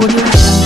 Audio